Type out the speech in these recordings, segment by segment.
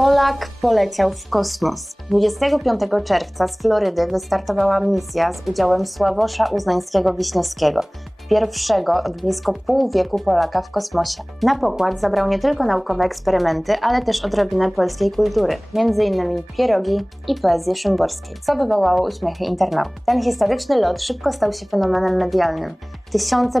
Polak poleciał w kosmos. 25 czerwca z Florydy wystartowała misja z udziałem Sławosza Uznańskiego-Wiśniewskiego, pierwszego od blisko pół wieku Polaka w kosmosie. Na pokład zabrał nie tylko naukowe eksperymenty, ale też odrobinę polskiej kultury, m.in. pierogi i poezję szymborskiej, co wywołało uśmiechy internautów. Ten historyczny lot szybko stał się fenomenem medialnym. Tysiące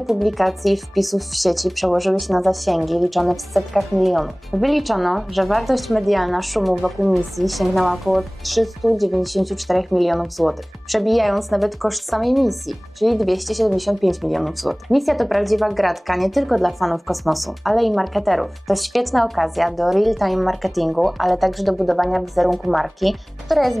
publikacji i wpisów w sieci przełożyły się na zasięgi liczone w setkach milionów. Wyliczono, że wartość medialna szumu wokół misji sięgnęła około 394 milionów złotych, przebijając nawet koszt samej misji, czyli 275 milionów złotych. Misja to prawdziwa gratka nie tylko dla fanów kosmosu, ale i marketerów. To świetna okazja do real-time marketingu, ale także do budowania wizerunku marki, która jest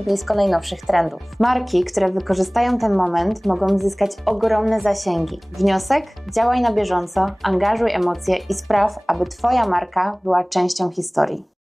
blisko najnowszych trendów. Marki, które wykorzystają ten moment, mogą zyskać ogromne zasięgi. Wniosek? Działaj na bieżąco, angażuj emocje i spraw, aby Twoja marka była częścią historii.